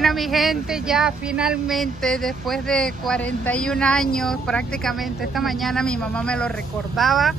Bueno, mi gente, ya finalmente, después de 41 años prácticamente, esta mañana mi mamá me lo recordaba.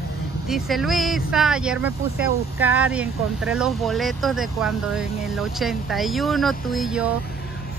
Dice Luisa, ayer me puse a buscar y encontré los boletos de cuando en el 81 tú y yo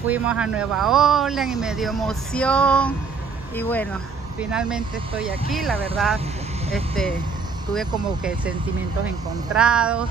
fuimos a Nueva Orleans y me dio emoción. Y bueno, finalmente estoy aquí, la verdad, este, tuve como que sentimientos encontrados.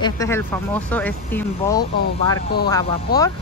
Este es el famoso steamboat o barco a vapor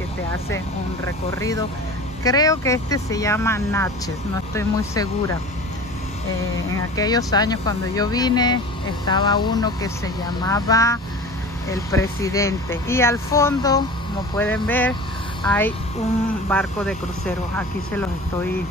que te hace un recorrido. Creo que este se llama Natchez, no estoy muy segura. Eh, en aquellos años cuando yo vine estaba uno que se llamaba el presidente y al fondo como pueden ver hay un barco de crucero aquí se los estoy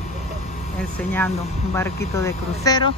enseñando un barquito de crucero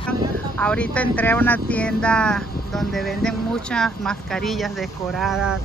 ahorita entré a una tienda donde venden muchas mascarillas decoradas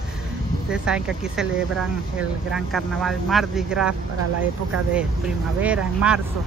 Ustedes saben que aquí celebran el gran carnaval Mardi Gras para la época de primavera, en marzo.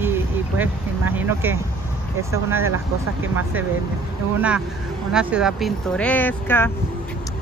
Y, pues imagino que esa es una de las cosas que más se vende. Es una, una ciudad pintoresca.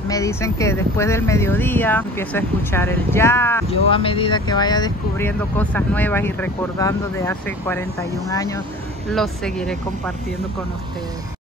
Me dicen que después del mediodía empiezo a escuchar el jazz. Yo a medida que vaya descubriendo cosas nuevas y recordando de hace 41 años, los seguiré compartiendo con ustedes.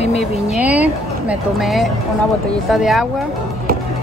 Ya me viñé, me tomé una botellita de agua,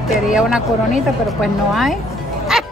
quería una coronita, pero pues no hay.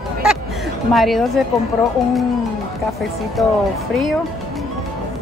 Marido se compró un cafecito frío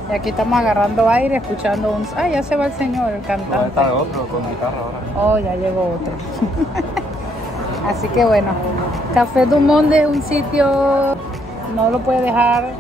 y aquí estamos agarrando aire, escuchando un... Ah, ya se va el señor, el cantante. está otro con guitarra ahora. Oh, ya llegó otro. Así que bueno, Café Dumont es un sitio, no lo puede dejar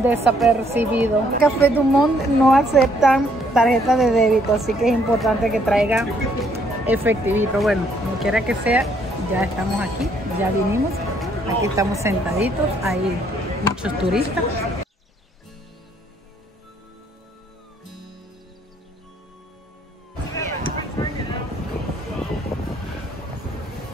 desapercibido. Café Dumont no aceptan tarjeta de débito, así que es importante que traiga efectivito. Bueno, como quiera que sea, ya estamos aquí, ya vinimos. Aquí estamos sentaditos, hay muchos turistas.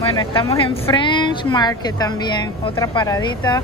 Bueno, estamos en French Market también, otra paradita.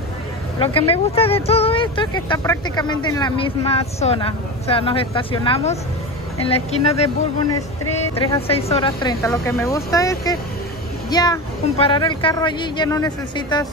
Lo que me gusta de todo esto es que está prácticamente en la misma zona. O sea, nos estacionamos en la esquina de Bourbon Street, 3 a 6 horas 30. Lo que me gusta es que ya comparar el carro allí ya no necesitas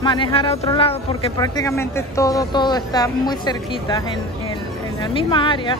manejar a otro lado porque prácticamente todo, todo está muy cerquita en, en la misma área.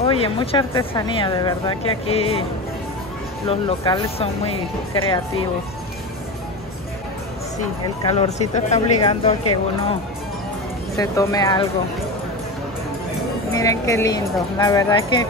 Oye, mucha artesanía, de verdad que aquí los locales son muy creativos. Sí, el calorcito está obligando a que uno se tome algo. Miren qué lindo. La verdad es que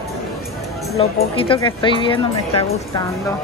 lo poquito que estoy viendo me está gustando.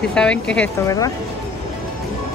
Si saben qué es esto, ¿verdad?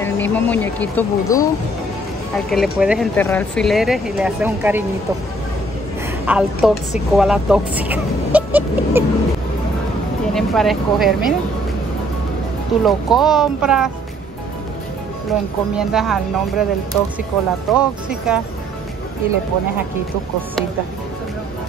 El mismo muñequito vudú al que le puedes enterrar alfileres y le haces un cariñito al tóxico, a la tóxica. Tienen para escoger, miren. Tú lo compras, lo encomiendas al nombre del tóxico la tóxica y le pones aquí tus cositas,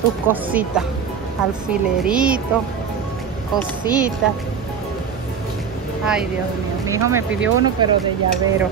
tus cositas, alfilerito, cositas. Ay, Dios mío. Mi hijo me pidió uno, pero de llavero.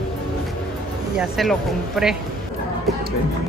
Ya se lo compré.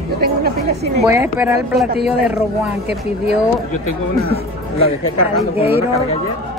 Yo tengo una pila sin Voy a esperar el platillo de Robuán que pidió Yo tengo una, la dejé cargando la ayer.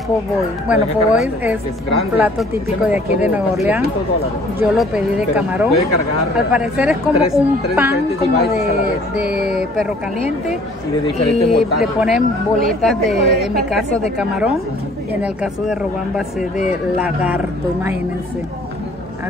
Poboy. Bueno, Poboy es, Es un plato típico de aquí de Nueva Orleans. 200 dólares. Yo lo pedí de camarón. puede cargar Al parecer es como tres- un tres pan como de, perro caliente Y y le ponen bolitas de, en mi caso de camarón y en el caso de Robán va a ser de lagarto, imagínense.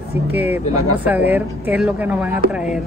Así que vamos a ver qué es lo que nos van a traer.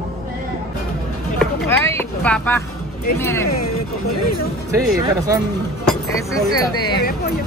Ay, Papá, Este miren, de cocodrilo. Sí, pero son. ese es el de pollo.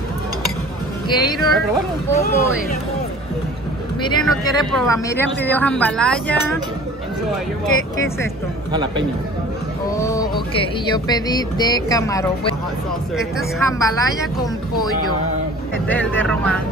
¿Quieres Gator probarlo? Po' Boy. Miriam no quiere probar, Miriam pidió jambalaya. ¿Qué, qué es esto? Jalapeño. Oh, ok, y yo pedí de camarón. Este es jambalaya con pollo. Este es el de Román.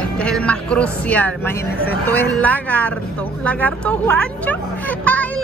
Este es el más crucial, imagínense. Esto es lagarto. Lagarto guancho. Ay,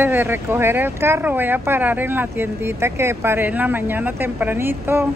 Antes de recoger el carro voy a parar en la tiendita que paré en la mañana tempranito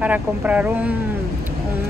para comprar un,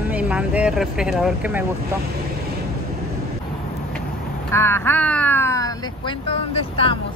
un imán de refrigerador que me gustó. Ajá, les cuento dónde estamos.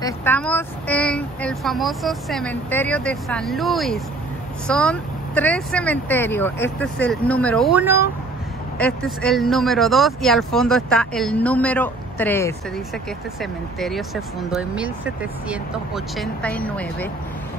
Estamos en el famoso cementerio de San Luis. Son tres cementerios. Este es el número uno, este es el número dos y al fondo está el número Se dice que este cementerio se fundó en 1789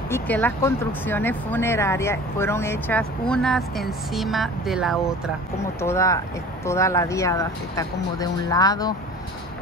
y que las construcciones funerarias fueron hechas unas encima de la otra, como toda, toda la diada, está como de un lado,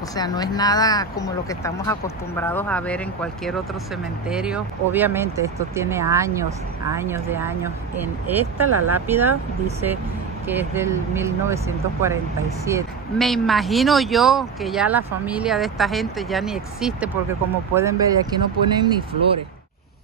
o sea, no es nada como lo que estamos acostumbrados a ver en cualquier otro cementerio. Obviamente esto tiene años, años de años. En esta, la lápida, dice que es del 1947. Me imagino yo que ya la familia de esta gente ya ni existe porque como pueden ver aquí no ponen ni flores.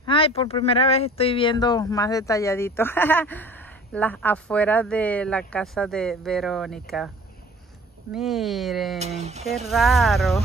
Ay, por primera vez estoy viendo más detalladito las afueras de la casa de Verónica. Miren, qué raro.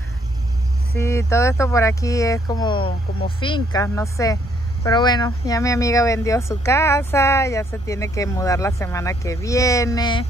sí, todo esto por aquí es como, como fincas, no sé. Pero bueno, ya mi amiga vendió su casa, ya se tiene que mudar la semana que viene.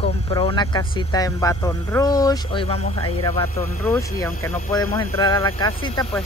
Compró una casita en Baton Rouge. Hoy vamos a ir a Baton Rouge y aunque no podemos entrar a la casita, pues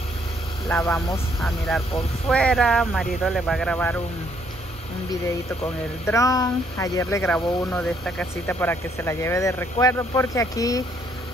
la vamos a mirar por fuera. Marido le va a grabar un, un videito con el dron. Ayer le grabó uno de esta casita para que se la lleve de recuerdo porque aquí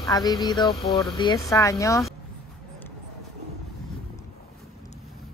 ha vivido por 10 años.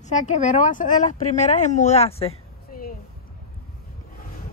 O sea que Vero va a ser de las primeras en mudarse. Sí.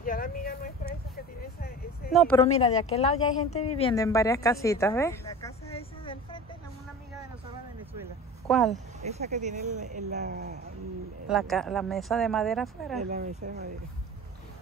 Ya la amiga nuestra esa que tiene ese... ese No, pero mira, de aquel lado ya hay gente viviendo en varias casitas, ¿ves? La casa esa del frente es una amiga de nosotros de Venezuela. ¿Cuál? Esa que tiene el, el- la, el- La, la mesa de madera afuera. la mesa de madera.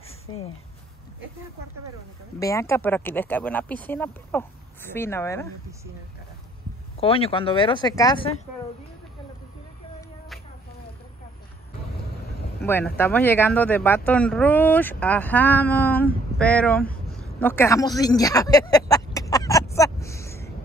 Sí. Este es el cuarto de Verónica, ¿ves? Ven acá, pero aquí les cabe una piscina, pero fina, ¿verdad? Una piscina, carajo. Coño, cuando Vero se case. Pero olvídate que la piscina queda allá en la casa, de las tres casas. Bueno, estamos llegando de Baton Rouge a Hammond, pero nos quedamos sin llave de la casa.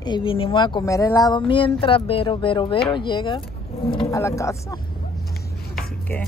Y vinimos a comer helado mientras Vero, Vero, Vero llega a la casa. Así que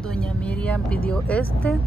doña Miriam pidió este,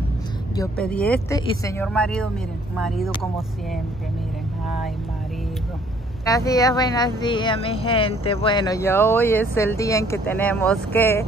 yo pedí este y señor marido, miren, marido como siempre, miren, ay marido. Buenos días, buenos días mi gente. Bueno, ya hoy es el día en que tenemos que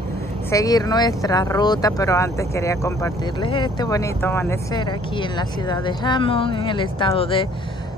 seguir nuestra ruta, pero antes quería compartirles este bonito amanecer aquí en la ciudad de Hammond, en el estado de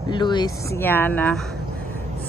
Luisiana.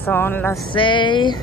Son las 6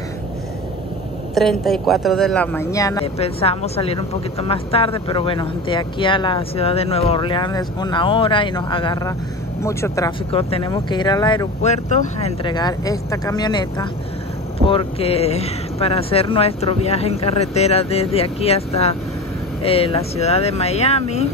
34 de la mañana. Eh, Pensamos salir un poquito más tarde, pero bueno, de aquí a la ciudad de Nueva Orleans es una hora y nos agarra mucho tráfico. Tenemos que ir al aeropuerto a entregar esta camioneta porque para hacer nuestro viaje en carretera desde aquí hasta eh, la ciudad de Miami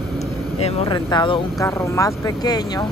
hemos rentado un carro más pequeño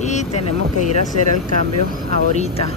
y tenemos que ir a hacer el cambio ahorita.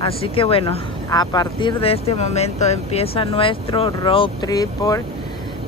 Así que bueno, a partir de este momento empieza nuestro road trip por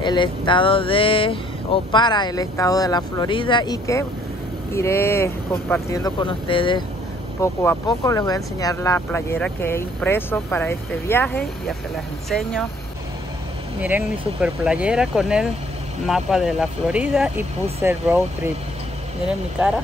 el estado de, o para el estado de la Florida y que iré compartiendo con ustedes poco a poco les voy a enseñar la playera que he impreso para este viaje. Ya se las enseño. Miren mi super playera con el mapa de la Florida y puse road trip. Miren mi cara.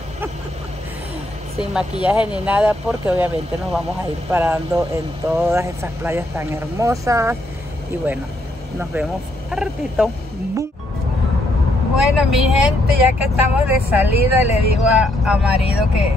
Sin maquillaje ni nada porque obviamente nos vamos a ir parando en todas esas playas tan hermosas. Y bueno, nos vemos a ratito. Bueno, mi gente, ya que estamos de salida, le digo a, a marido que,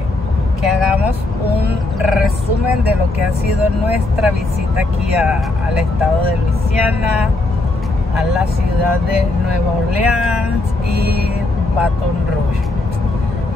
hagamos un resumen de lo que ha sido nuestra visita aquí a, al estado de Luisiana, a la ciudad de Nueva Orleans y Baton Rouge.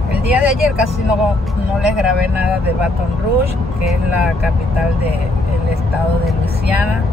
El día de ayer casi no, no les grabé nada de Baton Rouge, que es la capital del de, estado de Luisiana.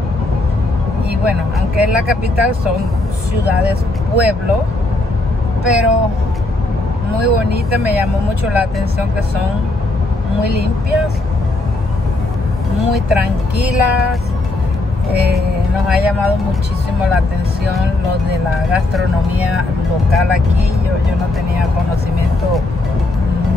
Y bueno, aunque es la capital, son ciudades pueblo, pero muy bonita, me llamó mucho la atención que son muy limpias, muy tranquilas, eh, nos ha llamado muchísimo la atención lo de la gastronomía local aquí. Yo, yo no tenía conocimiento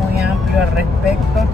muy amplio al respecto.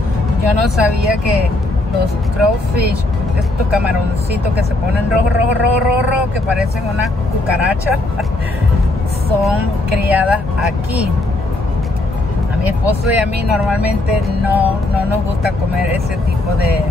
Yo no sabía que los crowfish, estos camaroncitos que se ponen rojo, rojo, rojo, rojo, rojo que parecen una cucaracha, son criadas aquí. Mi esposo y a mí normalmente no, no nos gusta comer ese tipo de,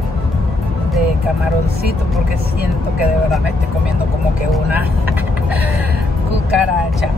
de camaroncito porque siento que de verdad me estoy comiendo como que una cucaracha.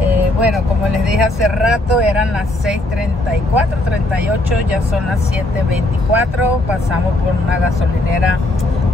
Eh, bueno, como les dije hace rato, eran las 6.34, 38, ya son las 7.24. Pasamos por una gasolinera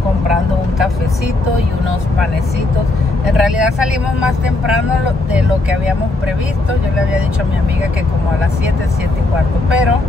comprando un cafecito y unos panecitos. En realidad salimos más temprano de lo que habíamos previsto. Yo le había dicho a mi amiga que como a las 7, 7 y cuarto, pero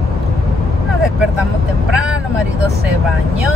nos despertamos temprano, marido se bañó,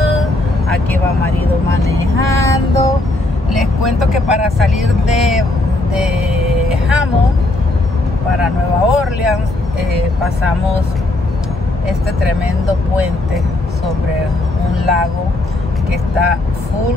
aquí va marido manejando. Les cuento que para salir de, de Para Nueva Orleans eh, pasamos este tremendo puente sobre un lago que está full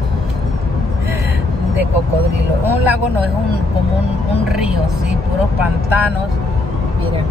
de cocodrilo. Un lago no es un, como un, río, sí, puros pantanos. Miren,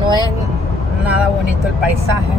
no es nada bonito el paisaje.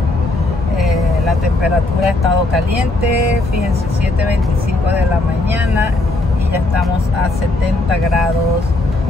Eh, la temperatura ha estado caliente, fíjense, 7.25 de la mañana ya estamos a 70 grados.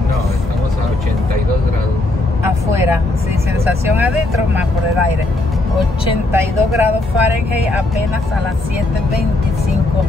No, estamos a 82 grados. Afuera, sí, sensación adentro, más por el aire. 82 grados Fahrenheit apenas a las 7.25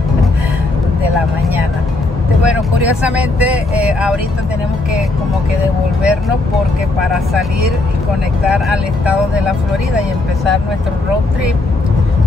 de la mañana. Bueno, curiosamente eh, ahorita tenemos que como que devolvernos porque para salir y conectar al estado de la Florida y empezar nuestro road trip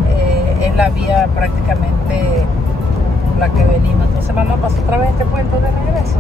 eh, es la vía prácticamente la que venimos. Entonces vamos a pasar otra vez este puente de regreso.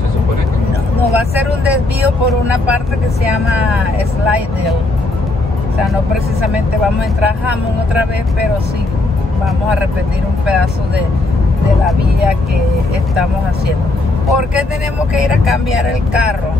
Se supone que no. No, va a ser un desvío por una parte que se llama Slidell. O sea, no precisamente vamos a entrar a Hammond otra vez, pero sí vamos a repetir un pedazo de de la vía que estamos haciendo. ¿Por qué tenemos que ir a cambiar el carro?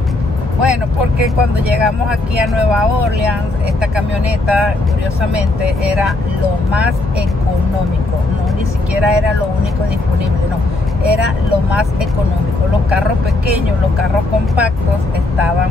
Bueno, porque cuando llegamos aquí a Nueva Orleans, esta camioneta, curiosamente, era lo más económico. No, ni siquiera era lo único disponible, no. Era lo más económico. Los carros pequeños, los carros compactos estaban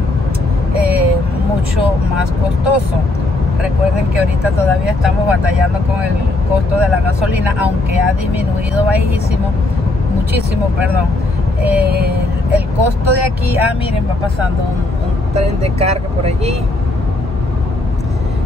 eh, mucho más costosos. Recuerden que ahorita todavía estamos batallando con el costo de la gasolina, aunque ha disminuido bajísimo, muchísimo, perdón. Eh, el, costo de aquí, ah, miren, va pasando un, tren de carga por allí.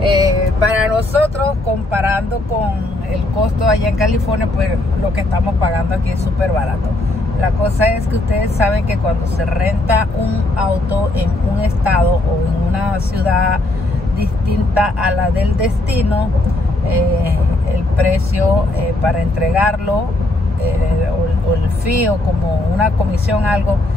Eh, para nosotros, comparando con el costo allá en California, pues lo que estamos pagando aquí es súper barato. La cosa es que ustedes saben que cuando se renta un auto en un estado o en una ciudad distinta a la del destino, eh, el precio eh, para entregarlo eh, o, el fío como una comisión algo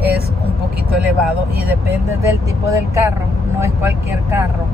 es un poquito elevado y depende del tipo del carro, no es cualquier carro.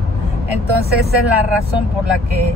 Entonces esa es la razón por la que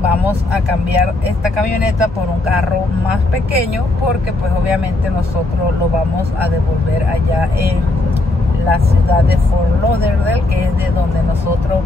vamos a cambiar esta camioneta por un carro más pequeño porque pues obviamente nosotros lo vamos a devolver allá en la ciudad de Fort Lauderdale, que es de donde nosotros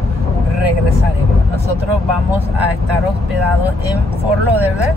regresaremos. Nosotros vamos a estar hospedados en Fort Lauderdale.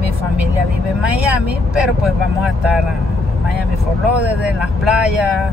Mi familia vive en Miami, pero pues vamos a estar en Miami, Fort Lauderdale, en las playas,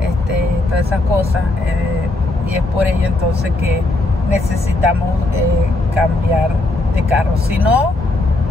este, todas esas cosas. Eh, y es por ello entonces que necesitamos eh, cambiar de carro. Si no,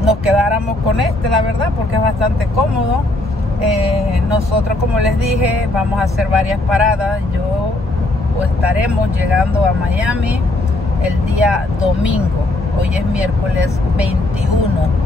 nos quedáramos con este, la verdad, porque es bastante cómodo. Eh, nosotros, como les dije, vamos a hacer varias paradas. Yo estaremos llegando a Miami el día domingo. Hoy es miércoles 21.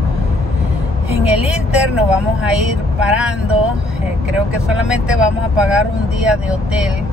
En el Inter nos vamos a ir parando. Eh, creo que solamente vamos a pagar un día de hotel.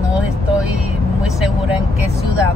No estoy muy segura en qué ciudad.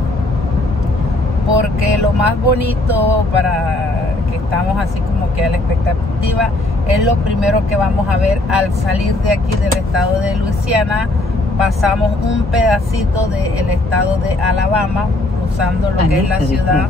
Porque lo más bonito para que estamos así como que a la expectativa es lo primero que vamos a ver al salir de aquí del estado de Luisiana. Pasamos un pedacito del estado de Alabama, cruzando lo que es la ciudad.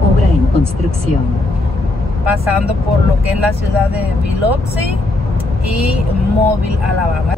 Obra en construcción. Pasando por lo que es la ciudad de Biloxi y Mobile, Alabama.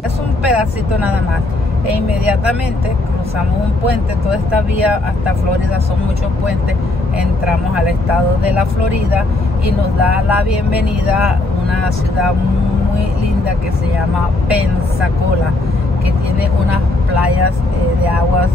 Es un pedacito nada más. E inmediatamente cruzamos un puente. Toda esta vía hasta Florida son muchos puentes. Entramos al estado de la Florida y nos da la bienvenida una ciudad muy linda que se llama Pensacola, que tiene unas playas eh, de aguas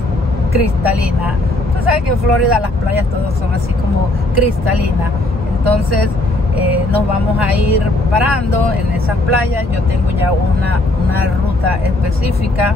cristalinas. Tú sabes que en Florida las playas todas son así como cristalinas. Entonces eh, nos vamos a ir parando en esas playas. Yo tengo ya una, una ruta específica.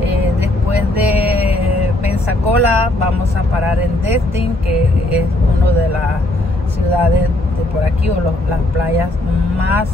Eh, después de Pensacola vamos a parar en Destin, que es una de las ciudades de por aquí o las playas más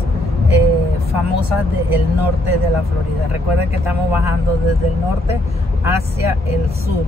eh, famosas del norte de la Florida. Recuerden que estamos bajando desde el norte hacia el sur,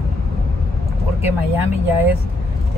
porque Miami ya es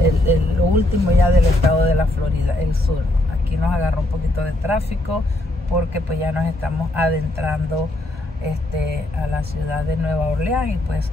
el, último ya del estado de la Florida, el sur. Aquí nos agarró un poquito de tráfico porque pues ya nos estamos adentrando este, a la ciudad de Nueva Orleans y pues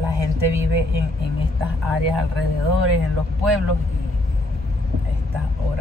la gente vive en, en estas áreas alrededores, en los pueblos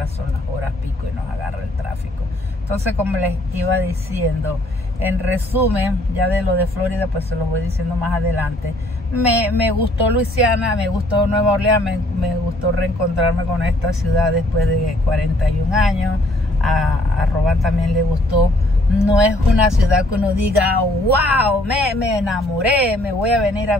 son las horas pico y nos agarra el tráfico. Entonces, como les iba diciendo, en resumen, ya de lo de Florida, pues se los voy diciendo más adelante. Me, me gustó Luisiana, me gustó Nueva Orleans, me, me, gustó reencontrarme con esta ciudad después de 41 años. A, a también le gustó. No es una ciudad que uno diga, wow, me, me enamoré, me voy a venir a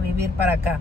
vivir para acá.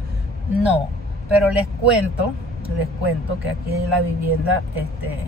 No, pero les cuento, les cuento que aquí la vivienda este,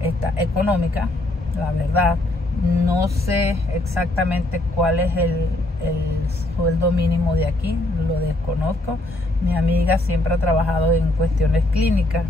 está económica, la verdad. No sé exactamente cuál es el, el, sueldo mínimo de aquí, lo desconozco. Mi amiga siempre ha trabajado en cuestiones clínicas.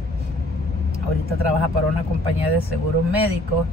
Ahorita trabaja para una compañía de seguros médicos.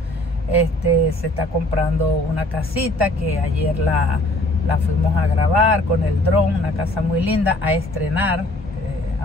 Este, se está comprando una casita que ayer la, la fuimos a grabar con el dron, una casa muy linda, a estrenar.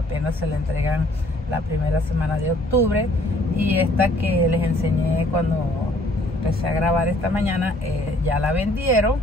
Apenas se le entregan la primera semana de octubre. Y esta que les enseñé cuando empecé a grabar esta mañana, eh, ya la vendieron,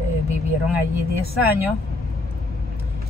eh, vivieron allí 10 años.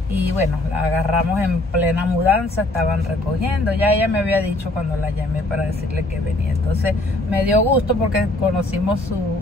Y bueno, la agarramos en plena mudanza, estaban recogiendo, ya ella me había dicho cuando la llamé para decirle que venía, entonces me dio gusto porque conocimos su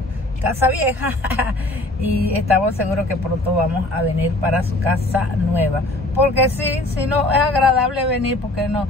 casa vieja y estamos seguros que pronto vamos a venir para su casa nueva, porque sí, si no es agradable venir porque no,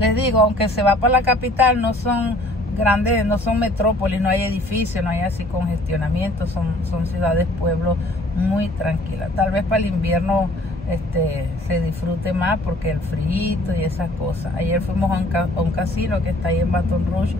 les digo, aunque se va para la capital no son grandes, no son metrópolis, no hay edificios, no hay así congestionamiento, son, son ciudades, pueblos muy tranquilas. Tal vez para el invierno este, se disfrute más porque el frío y esas cosas. Ayer fuimos a un, a un, casino que está ahí en Baton Rouge,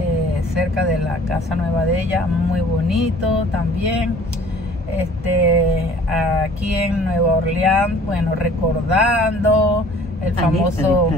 eh, cerca de la casa nueva de ella, muy bonito también. Este, aquí en Nueva Orleans, bueno, recordando el famoso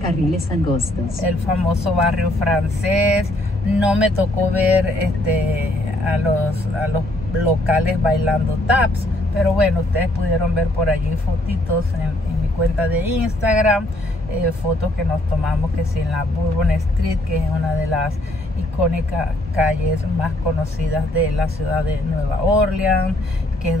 carriles angostos. El famoso barrio francés. No me tocó ver este a los a los locales bailando taps, pero bueno, ustedes pudieron ver por allí fotitos en, mi cuenta de Instagram, eh, fotos que nos tomamos que sí en la Bourbon Street, que es una de las icónicas calles más conocidas de la ciudad de Nueva Orleans, que es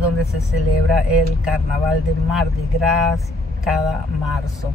donde se celebra el carnaval de Mardi Gras cada marzo.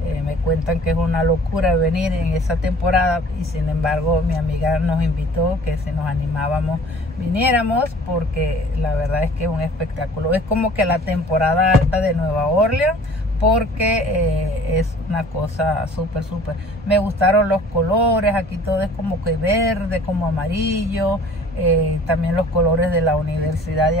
Eh, me cuentan que es una locura venir en esa temporada y sin embargo mi amiga nos invitó que si nos animábamos viniéramos porque la verdad es que es un espectáculo. Es como que la temporada alta de Nueva Orleans porque eh, es una cosa súper, súper. Me gustaron los colores, aquí todo es como que verde, como amarillo, eh, también los colores de la universidad de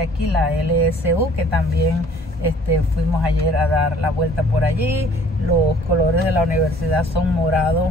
aquí, la LSU, que también Este, fuimos ayer a dar la vuelta por allí. Los colores de la universidad son morado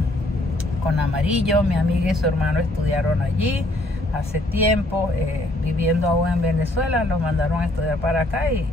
con amarillo. Mi amiga y su hermano estudiaron allí hace tiempo, eh, viviendo aún en Venezuela. Los mandaron a estudiar para acá y,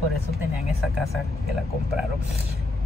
por eso tenían esa casa que la compraron.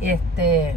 Este,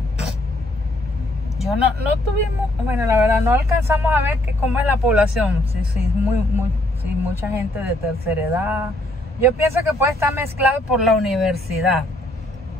yo no, no tuvimos, bueno, la verdad no alcanzamos a ver que cómo es la población. Sí, sí, muy, muy, sí, mucha gente de tercera edad. Yo pienso que puede estar mezclado por la universidad.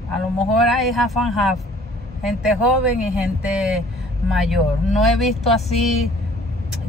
A lo mejor hay half and half, gente joven y gente mayor. No he visto así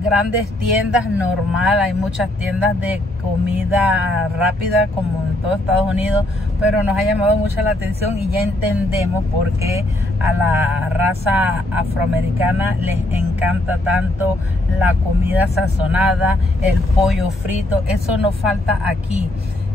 grandes tiendas normal, hay muchas tiendas de comida rápida como en todo Estados Unidos, pero nos ha llamado mucho la atención y ya entendemos por qué a la raza afroamericana les encanta tanto la comida sazonada, el pollo frito, eso no falta aquí.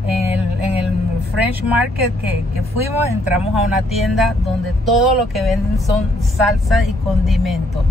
En el, en el French Market que, que fuimos, entramos a una tienda donde todo lo que venden son salsa y condimentos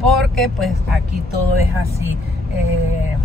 porque pues aquí todo es así. Eh,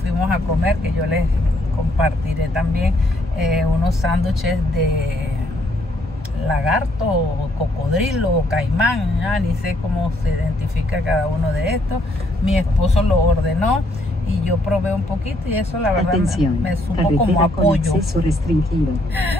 fuimos a comer, que yo les compartiré también eh, unos sándwiches de lagarto, o cocodrilo o caimán, ya ni sé cómo se identifica cada uno de estos. Mi esposo lo ordenó y yo probé un poquito y eso la verdad Atención, me, me supo como apoyo. restringido.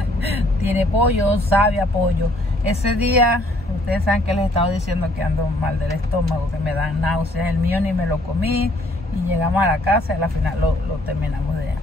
Tiene pollo, sabe a pollo. Ese día, ustedes saben que les he estado diciendo que ando mal del estómago, que me dan náuseas. El mío ni me lo comí y llegamos a la casa y al final lo, lo terminamos de,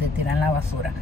de tirar en la basura.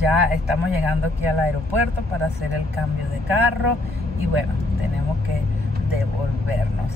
Ya estamos llegando aquí al aeropuerto para hacer el cambio de carro y bueno, tenemos que devolvernos.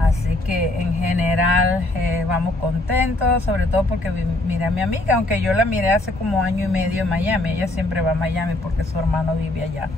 Así que en general eh, vamos contentos, sobre todo porque miré a mi amiga, aunque yo la miré hace como año y medio en Miami. Ella siempre va a Miami porque su hermano vive allá.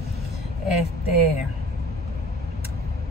Este,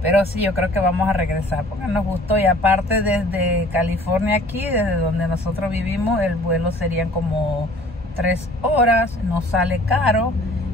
pero sí, yo creo que vamos a regresar porque nos gustó. Y aparte desde California aquí, desde donde nosotros vivimos, el vuelo serían como tres horas, nos sale caro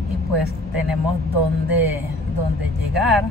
y pues tenemos donde, donde llegar.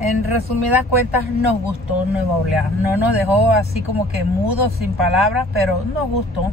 En resumidas cuentas, nos gustó Nueva Orleans. No nos dejó así como que mudos, sin palabras, pero nos gustó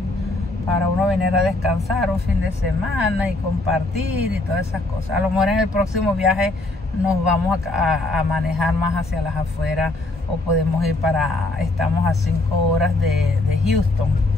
para uno venir a descansar un fin de semana y compartir y todas esas cosas. A lo mejor en el próximo viaje nos vamos a, manejar más hacia las afueras o podemos ir para, estamos a cinco horas de Houston.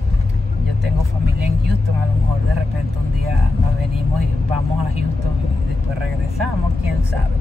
Yo tengo familia en Houston, a lo mejor de repente un día nos venimos y vamos a Houston y después regresamos, quién sabe.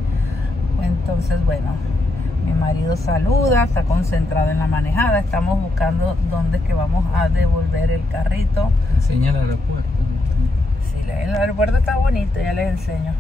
Entonces, bueno, mi marido saluda, está concentrado en la manejada, estamos buscando dónde que vamos a devolver el carrito. Enseña el aeropuerto. Sí, el aeropuerto está bonito, ya les enseño.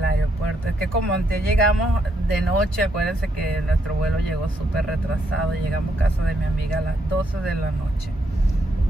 El aeropuerto. Es que como antes llegamos de noche, acuérdense que nuestro vuelo llegó súper retrasado. Llegamos a casa de mi amiga a las 12 de la noche.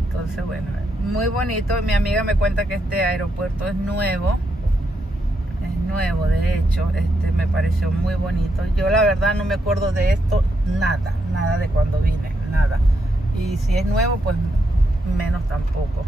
Entonces, bueno, muy bonito. Mi amiga me cuenta que este aeropuerto es nuevo. Es nuevo, de hecho, este me pareció muy bonito. Yo la verdad no me acuerdo de esto nada, nada de cuando vine, nada. Y si es nuevo, pues menos tampoco.